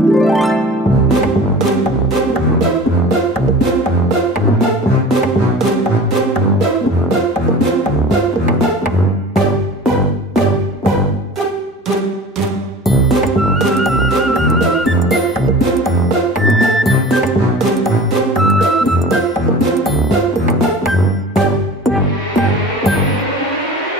Música